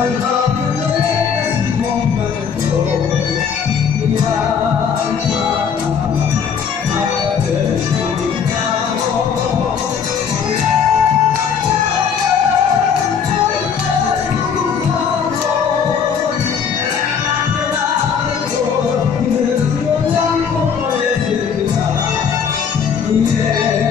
Yeah.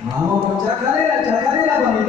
Vamos con chacarera, chacarera para mi